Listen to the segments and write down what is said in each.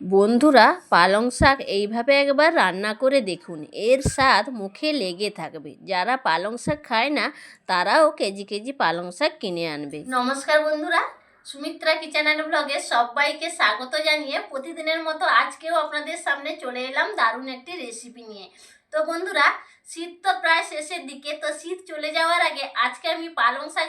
বন্ধুরা, পালং শাক এইভাবে একবার রান্না করে দেখুন। এর স্বাদ মুখে লেগে থাকবে। যারা পালং শাক খায় না, তারাও কেজি কেজি পালং শাক কিনে আনবে। নমস্কার বন্ধুরা, সুমিত্রা কিচেন অ্যান্ড ব্লগে সবাইকে স্বাগত জানিয়ে প্রতিদিনের মতো আজকেও আপনাদের সামনে চলে এলাম দারুণ একটি রেসিপি নিয়ে। তো বন্ধুরা, শীত তো প্রায় শেষের দিকে, তো শীত চলে যাওয়ার আগে আজকে আমি পালং শাক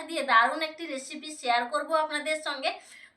দিয়ে দারুণ একটি রেসিপি শেয়ার করব আপনাদের সঙ্গে।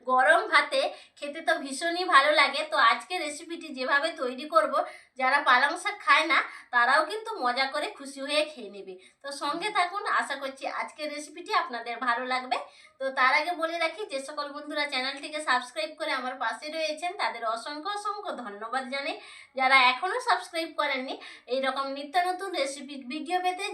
গরম ভাতে খেতে তো ভীষণই ভালো লাগে। তো আজকে রেসিপিটি যেভাবে তৈরি করব যারা পালং শাক খায় না তারাও কিন্তু মজা করে খুশি হয়ে খেয়ে নেবে। তো সঙ্গে থাকুন আশা করছি আজকের রেসিপিটি আপনাদের ভালো লাগবে। তো তার আগে বলে রাখি যে সকল বন্ধুরা চ্যানেলটিকে সাবস্ক্রাইব করে আমার পাশে রয়েছেন তাদের অসংখ্য অসংখ্য ধন্যবাদ জানাই। যারা এখনও সাবস্ক্রাইব করেননি এই রকম নিত্য নতুন রেসিপি ভিডিও পেতে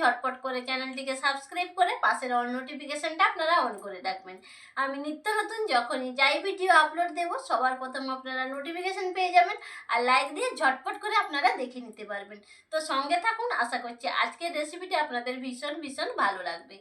ঝটপট করে চ্যানেলটিকে সাবস্ক্রাইব করে পাশের অল নোটিফিকেশনটা আপনারা অন করে রাখবেন। আমি নিত্য নতুন যখনই যাই ভিডিও আপলোড দেবো সবার প্রথম আপনারা নোটিফিকেশন পেয়ে যাবেন। আর লাইক দিয়ে ঝটপট করে আপনারা দেখে নিতে পারবেন। তো সঙ্গে থাকুন, আশা করছি আজকের রেসিপিটি আপনাদের ভীষণ ভীষণ ভালো লাগবে।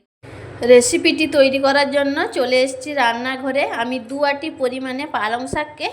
রেসিপিটি তৈরি করার জন্য চলে এসেছি রান্নাঘরে। আমি দু আটি পরিমাণে পালং শাককে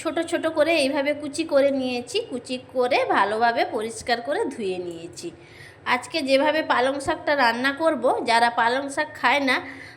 ছোট ছোট করে এইভাবে কুচি করে নিয়েছি। কুচি করে ভালোভাবে পরিষ্কার করে ধুয়ে নিয়েছি। আজকে যেভাবে পালং শাকটা রান্না করব, যারা পালং শাক খায় না,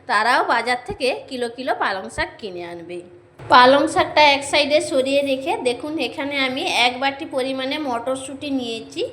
তারাও বাজার থেকে কিলো কিলো পালং শাক কিনে আনবে। পালং শাকটা এক সাইডে সরিয়ে রেখে দেখুন, এখানে আমি এক বাটি পরিমাণে মটরশুঁটি নিয়েছি।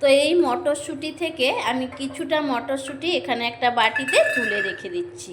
তো এই মটরশুঁটি থেকে আমি কিছুটা মটরশুঁটি এখানে একটা বাটিতে তুলে রেখে দিচ্ছি।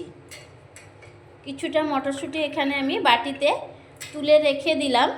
কিছুটা মটরশুঁটি এখানে আমি বাটিতে তুলে রেখে দিলাম।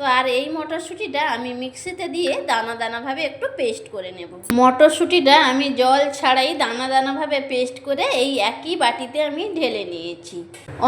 তো আর এই মটরশুঁটিটা আমি মিক্সিতে দিয়ে দানা দানাভাবে একটু পেস্ট করে নেব। মটরশুঁটিটা আমি জল ছাড়াই দানা দানাভাবে পেস্ট করে এই একই বাটিতে আমি ঢেলে নিয়েছি।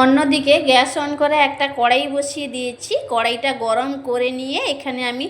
অন্যদিকে গ্যাস অন করে একটা কড়াই বসিয়ে দিয়েছি। কড়াইটা গরম করে নিয়ে এখানে আমি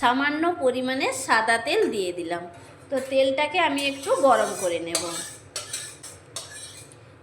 সামান্য পরিমাণে সাদা তেল দিয়ে দিলাম। তো তেলটাকে আমি একটু গরম করে নেব।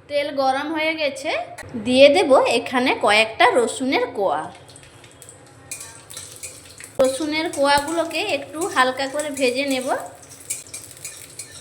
তেল গরম হয়ে গেছে। দিয়ে দেব এখানে কয়েকটা রসুনের কোয়া। রসুনের কোয়াগুলোকে একটু হালকা করে ভেজে নেব।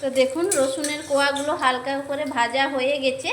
তো দেখুন, রসুনের কোয়াগুলো হালকা করে ভাজা হয়ে গেছে।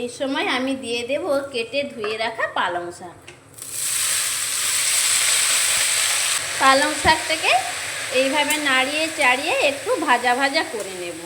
এই সময় আমি দিয়ে দেব কেটে ধুয়ে রাখা পালং শাক। পালং শাকটাকে এইভাবে নাড়িয়ে চাড়িয়ে একটু ভাজা ভাজা করে নেব।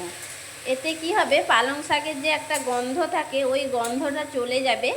এতে কি হবে? পালং শাকের যে একটা গন্ধ থাকে, ওই গন্ধটা চলে যাবে।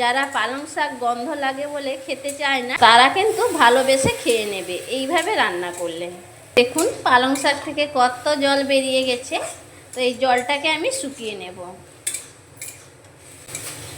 যারা পালং শাক গন্ধ লাগে বলে খেতে চায় না, তারা কিন্তু ভালোবেসে খেয়ে নেবে। এইভাবে রান্না করলে। দেখুন, পালং শাক থেকে কত জল বেরিয়ে গেছে। তো এই জলটাকে আমি শুকিয়ে নেব।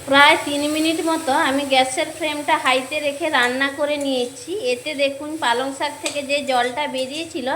প্রায় তিন মিনিট মতো আমি গ্যাসের ফ্লেমটা হাইতে রেখে রান্না করে নিয়েছি। এতে দেখুন, পালং শাক থেকে যে জলটা বেরিয়েছিল,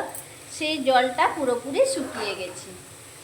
সেই জলটা পুরোপুরি শুকিয়ে গেছে।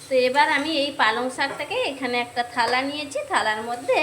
তো এবার আমি এই পালং শাকটাকে এখানে একটা থালা নিয়েছি, থালার মধ্যে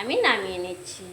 আমি নামিয়ে নিচ্ছি।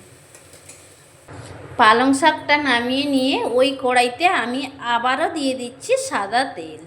পালং শাকটা নামিয়ে নিয়ে ওই কড়াইতে আমি আবারও দিয়ে দিচ্ছি সাদা তেল।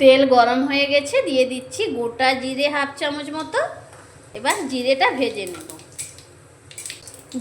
তেল গরম হয়ে গেছে, দিয়ে দিচ্ছি গোটা জিরে হাফ চামচ মতো। এবার জিরেটা ভেজে নেব।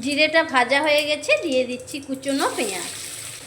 জিরেটা ভাজা হয়ে গেছে, দিয়ে দিচ্ছি কুচনো পেঁয়াজ।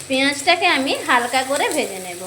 পেঁয়াজটাকে আমি হালকা করে ভেজে নেব।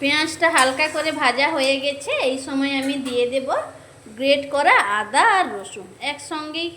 পেঁয়াজটা হালকা করে ভাজা হয়ে গেছে, এই সময় আমি দিয়ে দেব গ্রেট করা আদা আর রসুন। একসঙ্গেই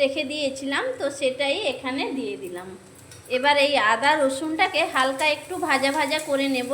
রেখে দিয়েছিলাম, তো সেটাই এখানে দিয়ে দিলাম। এবার এই আদা রসুনটাকে হালকা একটু ভাজা ভাজা করে নেব।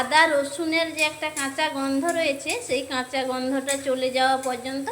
আদা রসুনের যে একটা কাঁচা গন্ধ রয়েছে, সেই কাঁচা গন্ধটা চলে যাওয়া পর্যন্ত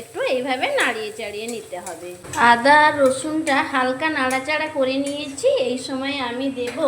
একটু এইভাবে নাড়িয়ে চাড়িয়ে নিতে হবে। আদা রসুনটা হালকা নাড়াচাড়া করে নিয়েছি, এই সময় আমি দেব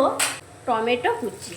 টমেটো কুচি।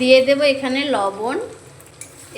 দিয়ে দেব এখানে লবণ।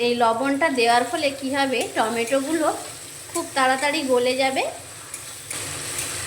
এই লবণটা দেওয়ার ফলে কি হবে? টমেটোগুলো খুব তাড়াতাড়ি গলে যাবে।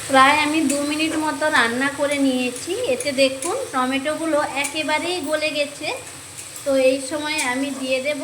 প্রায় আমি দু মিনিট মতো রান্না করে নিয়েছি। এতে দেখুন, টমেটোগুলো একেবারেই গলে গেছে। তো এই সময় আমি দিয়ে দেব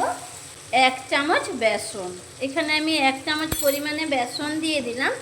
এক চামচ বেসন। এখানে আমি এক চামচ পরিমাণে বেসন দিয়ে দিলাম।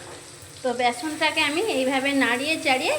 তো বেসনটাকে আমি এইভাবে নাড়িয়ে চাড়িয়ে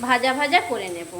ভাজা ভাজা করে নেব।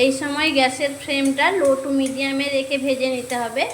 এই সময় গ্যাসের ফ্লেমটা লো টু মিডিয়ামে রেখে ভেজে নিতে হবে,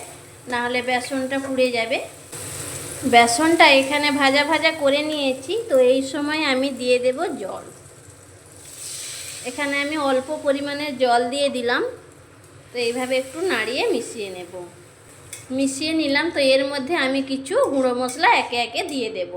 নাহলে বেসনটা পুড়ে যাবে। বেসনটা এখানে ভাজা ভাজা করে নিয়েছি, তো এই সময় আমি দিয়ে দেব জল। এখানে আমি অল্প পরিমাণে জল দিয়ে দিলাম, তো এইভাবে একটু নাড়িয়ে মিশিয়ে নেব। মিশিয়ে নিলাম, তো এর মধ্যে আমি কিছু গুঁড়ো মশলা একে একে দিয়ে দেব।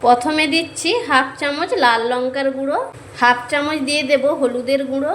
প্রথমে দিচ্ছি হাফ চামচ লাল লঙ্কার গুঁড়ো, হাফ চামচ দিয়ে দেব হলুদের গুঁড়ো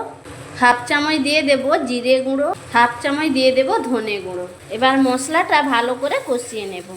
হাফ চামচ দিয়ে দেব জিরে গুঁড়ো, হাফ চামচ দিয়ে দেব ধনে গুঁড়ো। এবার মশলাটা ভালো করে কষিয়ে নেব।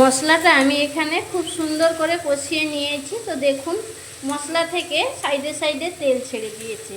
মশলাটা আমি এখানে খুব সুন্দর করে কষিয়ে নিয়েছি। তো দেখুন, মশলা থেকে সাইডে সাইডে তেল ছেড়ে দিয়েছে।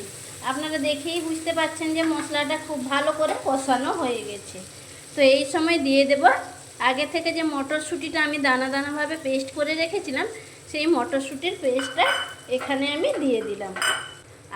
আপনারা দেখেই বুঝতে পারছেন যে মশলাটা খুব ভালো করে কষানো হয়ে গেছে। তো এই সময় দিয়ে দেব। আগে থেকে যে মটরশুঁটিটা আমি দানা দানাভাবে পেস্ট করে রেখেছিলাম, সেই মটরশুঁটির পেস্টটা এখানে আমি দিয়ে দিলাম।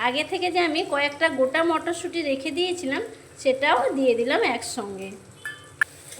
আগে থেকে যে আমি কয়েকটা গোটা মটরশুঁটি রেখে দিয়েছিলাম, সেটাও দিয়ে দিলাম একসঙ্গে।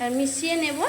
আর মিশিয়ে নেব।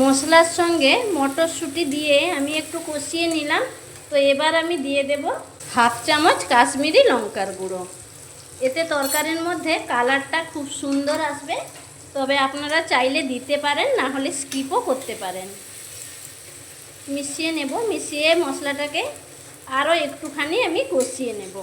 মশলার সঙ্গে মটরশুঁটি দিয়ে আমি একটু কষিয়ে নিলাম। তো এবার আমি দিয়ে দেব হাফ চামচ কাশ্মীরি লঙ্কার গুঁড়ো। এতে তরকারির মধ্যে কালারটা খুব সুন্দর আসবে। তবে আপনারা চাইলে দিতে পারেন, না হলে স্কিপও করতে পারেন। মিশিয়ে নেব, মিশিয়ে মশলাটাকে আরও একটুখানি আমি কষিয়ে নেব।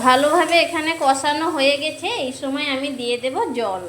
ভালোভাবে এখানে কষানো হয়ে গেছে, এই সময় আমি দিয়ে দেব জল।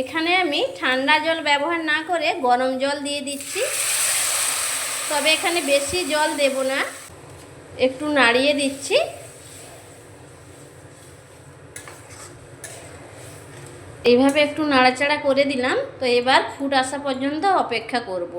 এখানে আমি ঠান্ডা জল ব্যবহার না করে গরম জল দিয়ে দিচ্ছি। তবে এখানে বেশি জল দেব না, একটু নাড়িয়ে দিচ্ছি। এইভাবে একটু নাড়াচাড়া করে দিলাম, তো এবার ফুট আসা পর্যন্ত অপেক্ষা করব।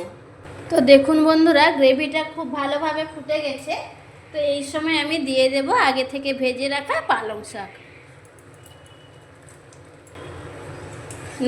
তো দেখুন বন্ধুরা, গ্রেভিটা খুব ভালোভাবে ফুটে গেছে। তো এই সময় আমি দিয়ে দেব আগে থেকে ভেজে রাখা পালং শাক।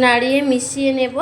নাড়িয়ে মিশিয়ে নেব।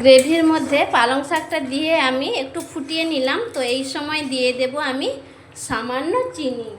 গ্রেভির মধ্যে পালং শাকটা দিয়ে আমি একটু ফুটিয়ে নিলাম, তো এই সময় দিয়ে দেব আমি সামান্য চিনি।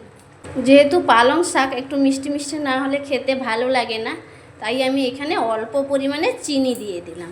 যেহেতু পালং শাক একটু মিষ্টি মিষ্টি না হলে খেতে ভালো লাগে না, তাই আমি এখানে অল্প পরিমাণে চিনি দিয়ে দিলাম।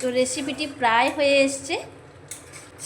তো রেসিপিটি প্রায় হয়ে এসছে।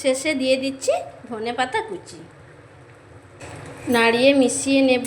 শেষে দিয়ে দিচ্ছি ধনে পাতা কুচি। নাড়িয়ে মিশিয়ে নেব।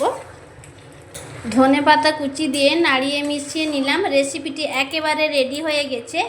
ধনে পাতা কুচি দিয়ে নাড়িয়ে মিশিয়ে নিলাম। রেসিপিটি একেবারে রেডি হয়ে গেছে।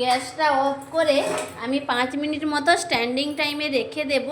গ্যাসটা অফ করে আমি পাঁচ মিনিট মতো স্ট্যান্ডিং টাইমে রেখে দেব।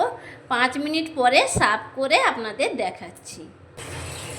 পাঁচ মিনিট পরে সার্ভ করে আপনাদের দেখাচ্ছি।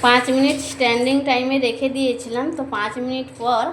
পাঁচ মিনিট স্ট্যান্ডিং টাইমে রেখে দিয়েছিলাম। তো পাঁচ মিনিট পর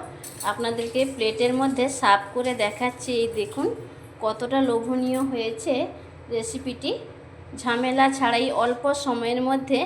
আপনাদেরকে প্লেটের মধ্যে সার্ভ করে দেখাচ্ছি। এই দেখুন, কতটা লোভনীয় হয়েছে রেসিপিটি। ঝামেলা ছাড়াই অল্প সময়ের মধ্যে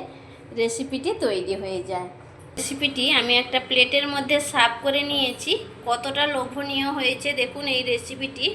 রেসিপিটি তৈরি হয়ে যায়। রেসিপিটি আমি একটা প্লেটের মধ্যে সার্ভ করে নিয়েছি। কতটা লোভনীয় হয়েছে দেখুন এই রেসিপিটি।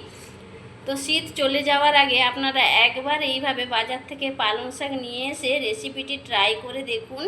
তো শীত চলে যাওয়ার আগে আপনারা একবার এইভাবে বাজার থেকে পালং শাক নিয়ে এসে রেসিপিটি ট্রাই করে দেখুন।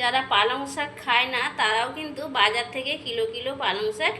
যারা পালং শাক খায় না, তারাও কিন্তু বাজার থেকে কিলো কিলো পালং শাক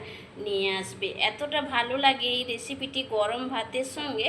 নিয়ে আসবে। এতটা ভালো লাগে এই রেসিপিটি গরম ভাতের সঙ্গে।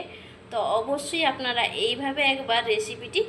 তো অবশ্যই আপনারা এইভাবে একবার রেসিপিটি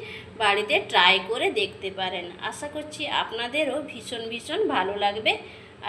বাড়িতে ট্রাই করে দেখতে পারেন। আশা করছি আপনাদেরও ভীষণ ভীষণ ভালো লাগবে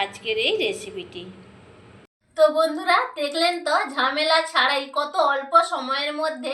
আজকের এই রেসিপিটি তো বন্ধুরা, দেখলেন তো, ঝামেলা ছাড়াই কত অল্প সময়ের মধ্যে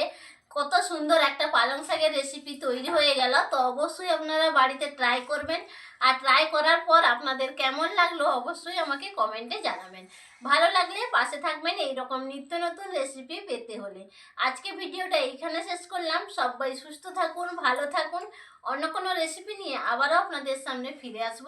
কত সুন্দর একটা পালং শাকের রেসিপি তৈরি হয়ে গেল। তো অবশ্যই আপনারা বাড়িতে ট্রাই করবেন। আর ট্রাই করার পর আপনাদের কেমন লাগল অবশ্যই আমাকে কমেন্টে জানাবেন। ভালো লাগলে পাশে থাকবেন এইরকম নিত্য নতুন রেসিপি পেতে হলে। আজকে ভিডিওটা এইখানে শেষ করলাম। সবাই সুস্থ থাকুন, ভালো থাকুন। অন্য কোনো রেসিপি নিয়ে আবারও আপনাদের সামনে ফিরে আসব।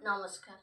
নমস্কার।